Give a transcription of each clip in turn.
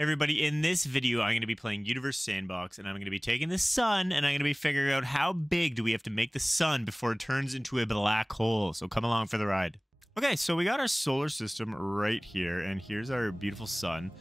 Everybody, in this video, I'm going to be playing Universe Sandbox, and I'm going to be taking the sun, and I'm going to be figuring out how big do we have to make the sun before it turns into a black hole. So come along for the ride. Okay, so we got our solar system right here, and here's our beautiful sun.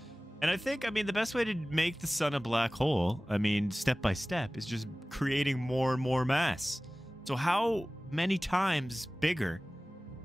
And I think, I mean, the best way to make the sun a black hole, I mean, step by step, is just creating more and more mass. So how many times bigger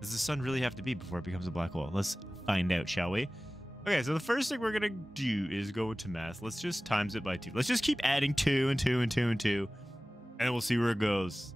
does the sun really have to be before it becomes a black hole? Let's find out, shall we? Okay, so the first thing we're gonna do is go to mass. Let's just times it by two. Let's just keep adding two and two and two and two, and we'll see where it goes.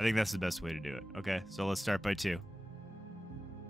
I think that's the best way to do it. Okay, so let's start by two.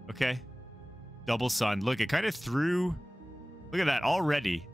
Okay, double sun. Look, it kind of threw. Look at that already.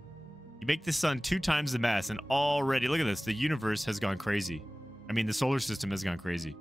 You make the sun two times the mass, and already look at this. The universe has gone crazy. I mean, the solar system has gone crazy.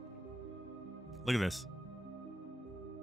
Look at this.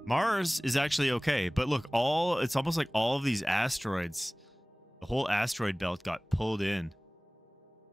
Mars is actually okay, but look, all it's almost like all of these asteroids, the whole asteroid belt got pulled in.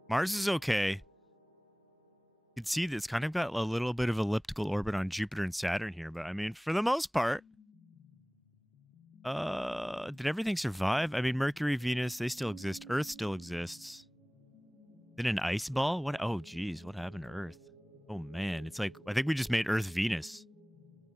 Mars is okay. You can see that it's kind of got a little bit of elliptical orbit on Jupiter and Saturn here, but I mean, for the most part, uh, did everything survive? I mean, Mercury, Venus, they still exist. Earth still exists. Then an ice ball? What? Oh, geez, what happened to Earth? Oh man, it's like I think we just made Earth Venus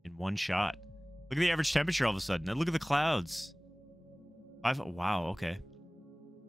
in one shot. Look at the average temperature all of a sudden. And look at the clouds. Five. Wow. Okay.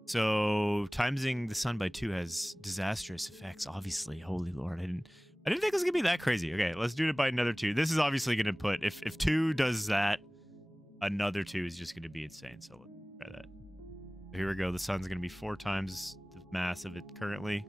So timesing the sun by two has disastrous effects. Obviously, holy lord, I didn't. I didn't think it was gonna be that crazy. Okay, let's do it by another two. This is obviously gonna put if if two does that, another two is just gonna be insane. So let's try that. Here we go. The sun's gonna be four times the mass of it currently.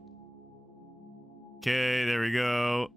Okay, there we go.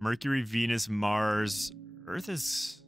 Mercury, Venus, Mars, Earth is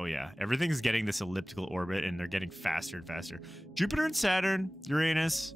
Oh yeah, everything's getting this elliptical orbit and they're getting faster and faster. Jupiter and Saturn, Uranus,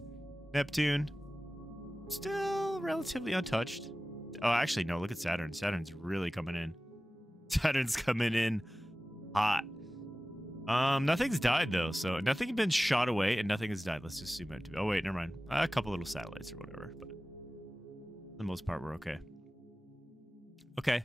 Neptune, still relatively untouched. Oh, actually, no, look at Saturn. Saturn's really coming in. Saturn's coming in hot. Um, nothing's died though, so nothing been shot away and nothing has died. Let's just zoom out to Oh wait, never mind. a couple little satellites or whatever, but for the most part we're okay. Okay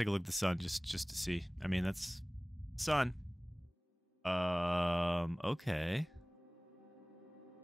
take a look at the sun just just to see. I mean, that's sun. Um, okay.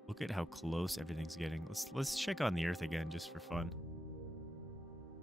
Look at how close everything's getting. Let's let's check on the earth again just for fun.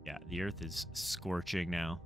Yeah, the earth is scorching now.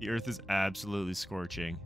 The earth is absolutely scorching.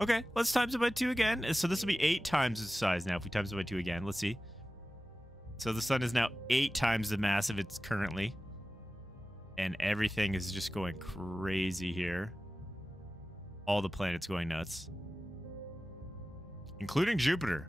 Okay, let's times it by two again. So this will be eight times its size now if we times it by two again. Let's see. So the sun is now eight times the mass of its currently and everything is just going crazy here. All the planets going nuts. Including Jupiter.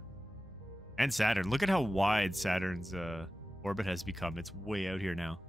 And Saturn. Look at how wide Saturn's uh, orbit has become. It's way out here now.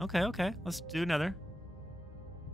Okay, okay. Let's do another.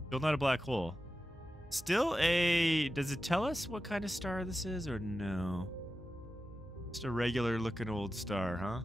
Still not a black hole. Still a... Does it tell us what kind of star this is or no? Just a regular looking old star, huh?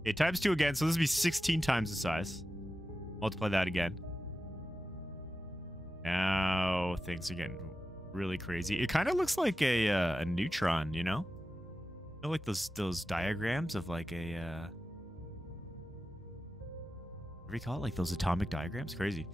Okay, times two again. So this would be 16 times the size. Multiply that again. Now things are getting really crazy. It kind of looks like a uh, a neutron, you know? You know, like those those diagrams of like a uh what do you call it? Like those atomic diagrams? Crazy.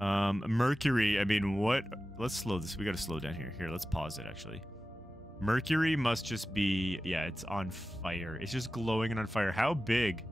Um Mercury, I mean what let's slow this. We gotta slow down here. Here, let's pause it actually. Mercury must just be yeah, it's on fire. It's just glowing and on fire. How big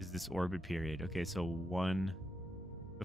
is this orbit period? Okay, so one,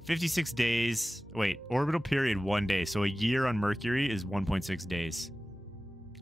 56 days. Wait, orbital period one day. So a year on Mercury is 1.6 days.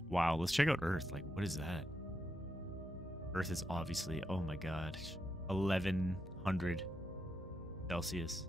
Wow, let's check out Earth. Like, what is that? Earth is obviously, oh my god, 1100 Celsius.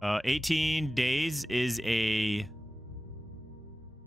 Uh, 18 days is a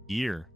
year.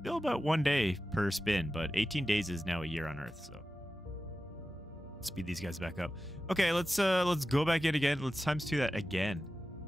Still about one day per spin, but 18 days is now a year on Earth, so speed these guys back up. Okay, let's uh let's go back in again. Let's times two that again.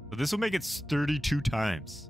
So this will make it 32 times.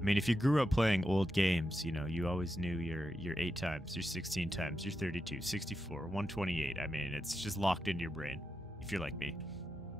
I mean, if you grew up playing old games, you know, you always knew your your 8 times, your 16 times, your 32, 64, 128. I mean, it's just locked into your brain if you're like me.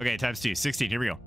Okay, times 2, 16. Here we go.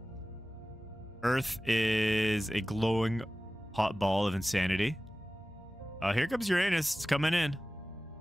Earth is a glowing hot ball of insanity. Uh, here comes Uranus. It's coming in.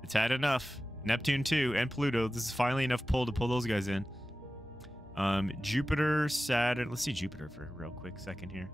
It's had enough. Neptune 2 and Pluto. This is finally enough pull to pull those guys in. Um, Jupiter, Saturn. Let's see Jupiter for a real quick second here.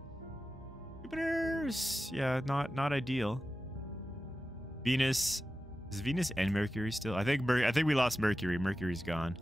Jupiter's yeah, not not ideal. Venus is Venus and Mercury still? I think Mer- I think we lost Mercury. Mercury's gone.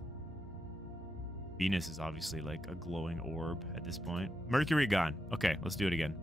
Venus is obviously like a glowing orb at this point. Mercury gone. Okay, let's do it again.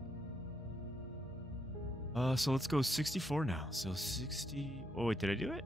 Uh, so let's go 64 now. So 60. Oh wait, did I do it?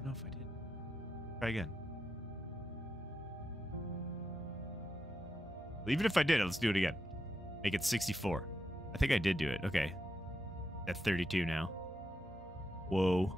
I don't know if I did. Try again. Even if I did, let's do it again. Make it 64. I think I did do it. Okay. At 32 now. Whoa.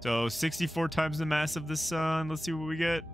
So 64 times the mass of the sun. Let's see what we get.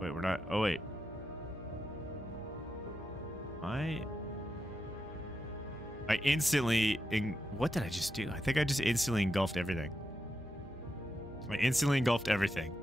Wait, we're not. Oh, wait. I. I instantly. In, what did I just do? I think I just instantly engulfed everything. I instantly engulfed everything.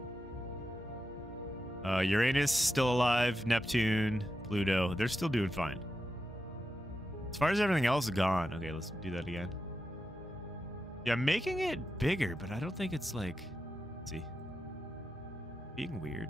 Uh, Uranus still alive. Neptune, Pluto, they're still doing fine. As far as everything else gone. Okay, let's do that again. Yeah, I'm making it bigger, but I don't think it's like. see. Being weird.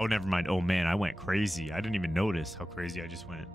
Oh, never mind. Oh, man, I went crazy. I didn't even notice how crazy I just went.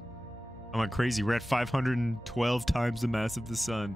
I went crazy. We're at 512 times the mass of the sun.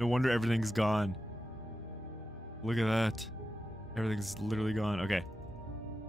No wonder everything's gone. Look at that. Everything's literally gone. Okay.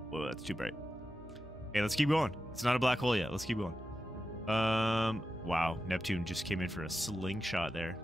Whoa, that's too bright. Okay, let's keep going. It's not a black hole yet. Let's keep going. Um, wow. Neptune just came in for a slingshot there.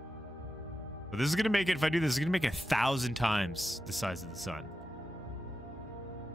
But this is going to make it, if I do this, it's going to make it a thousand times the size of the sun.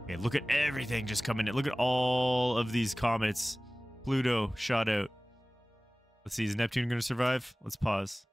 Okay, look at everything just coming in. Look at all of these comets. Pluto shot out. Let's see, is Neptune going to survive? Let's pause.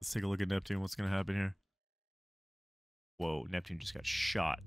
Let's take a look at Neptune. What's going to happen here? Whoa, Neptune just got shot.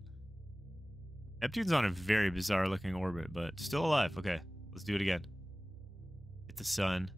Neptune's on a very bizarre looking orbit, but still alive. Okay, let's do it again. Hit the sun.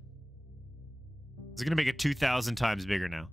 It's going to make it 2,000 times bigger now.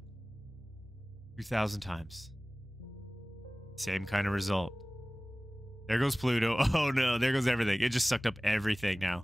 2,000 times. Same kind of result. There goes Pluto. Oh no, there goes everything. It just sucked up everything now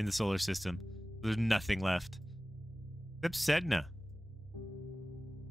in the solar system. There's nothing left. Except Sedna.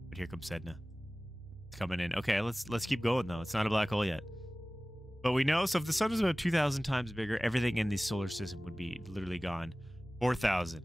But here comes Sedna. It's coming in. Okay, let's let's keep going though. It's not a black hole yet. But we know, so if the sun was about 2,000 times bigger, everything in the solar system would be literally gone. 4,000,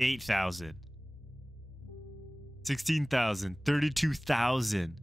8,000, 16,000, 32,000,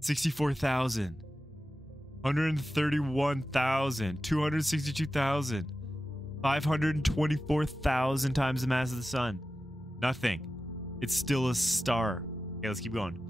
64,000, 131,000, 262,000, 524,000 times the mass of the sun. Nothing. It's still a star. Okay, let's keep going.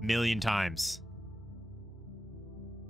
Million times.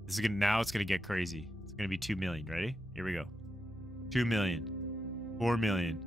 This is gonna now it's gonna get crazy. It's gonna be two million. Ready? Here we go. Two million. Four million.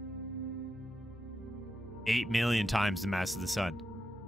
Eight million times the mass of the sun.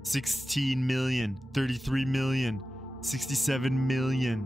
16 million. 33 million. 67 million.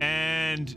And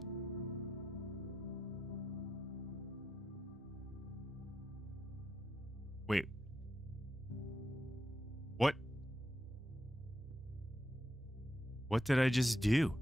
did I just do?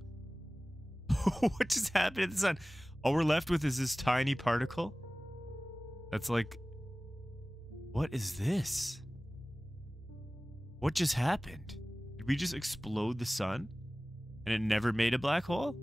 what just happened to the sun? All we're left with is this tiny particle. That's like, what is this? What just happened? Did we just explode the sun and it never made a black hole?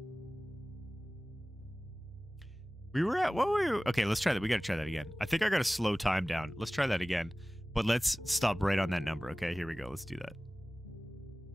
We were at what were we? Okay, let's try that. We got to try that again. I think I got to slow time down. Let's try that again. But let's stop right on that number. Okay, here we go. Let's do that.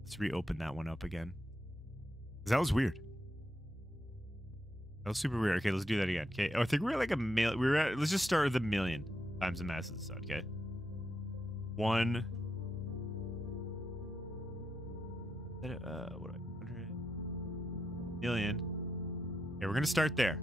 Let's reopen that one up again. That was weird. That was super weird. Okay, let's do that again. Okay, oh, I think we're at like a million. We're at. Let's just start with a million times the mass of the sun. Okay. One. Uh, what? Million. Okay, we're gonna start there.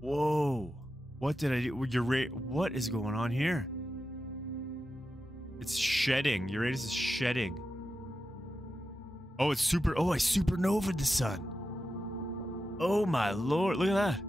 Whoa. What did I do? Your rate. What is going on here? It's shedding. Uranus is shedding. Oh, it's super. Oh, I supernovaed the sun. Oh my lord! Look at that.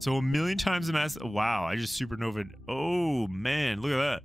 So a million times the mass. Wow! I just supernovaed. Oh man! Look at that.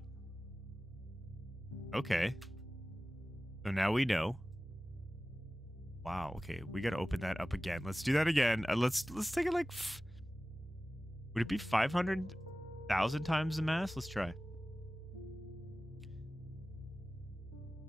Okay. So now we know. Wow. Okay, we gotta open that up again. Let's do that again. Uh, let's let's take it like. would it be five hundred thousand times the mass? Let's try.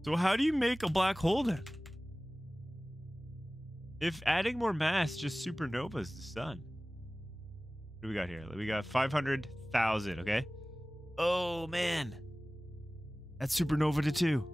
So how do you make a black hole then? If adding more mass just supernovas the sun. What do we got here? We got 500,000, okay? Oh, man. That's supernova to two.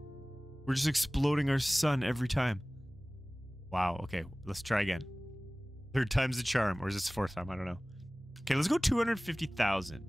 We're just exploding our sun every time. Wow, okay. Let's try again. Third time's the charm. Or is this the fourth time? I don't know. Okay, let's go 250,000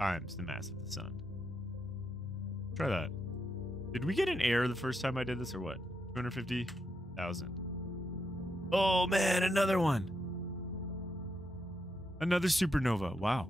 times the mass of the sun. Try that. Did we get an error the first time I did this or what? 250,000. Oh man, another one. Another supernova. Wow.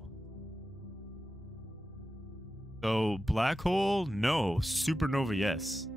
So black hole, no. Supernova, yes.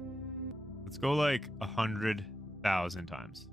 Let's go like a hundred thousand times.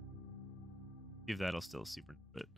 See if that'll still supernova it.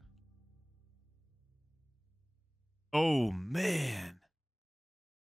Oh man.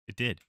It did.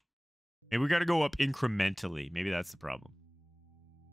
Maybe we gotta go up incrementally. Maybe that's the problem.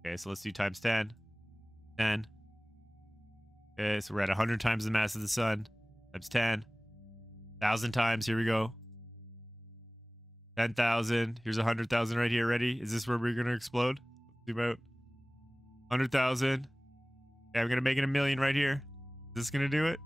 Okay, so let's do times 10. 10. Okay, so we're at 100 times the mass of the sun. Times 10. 1,000 times. Here we go. 10,000. Here's 100,000 right here. Ready? Is this where we're going to explode? Zoom out. 100,000. Okay, I'm going to make it a million right here. Is this going to do it?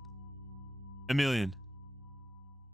A million.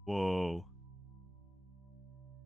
Whoa.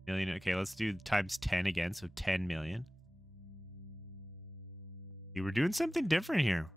Million. Okay, let's do times 10 again. So 10 million. You we're doing something different here.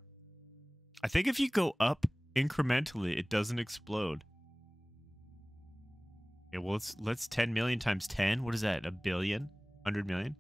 I think if you go up incrementally, it doesn't explode. Okay, well let's let's 10 million times 10. What is that? A billion? 100 million?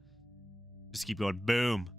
Just keep going. Boom.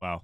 Wow.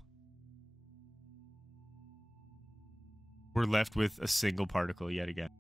We're left with a single particle yet again.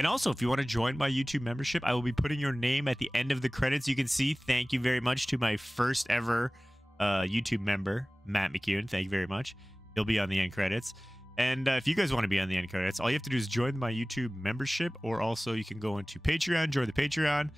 And also, if you want to join my YouTube membership, I will be putting your name at the end of the credits. You can see, thank you very much to my first ever uh, YouTube member, Matt McEwen. Thank you very much. He'll be on the end credits. And uh, if you guys want to be on the end credits, all you have to do is join my YouTube membership, or also you can go into Patreon, join the Patreon.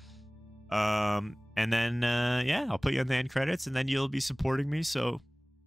Um, and then, uh, yeah, I'll put you on the end credits, and then you'll be supporting me. So,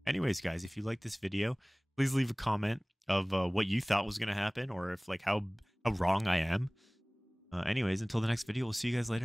anyways, guys, if you like this video, please leave a comment of uh, what you thought was going to happen, or if like how how wrong I am. Uh, anyways, until the next video, we'll see you guys later.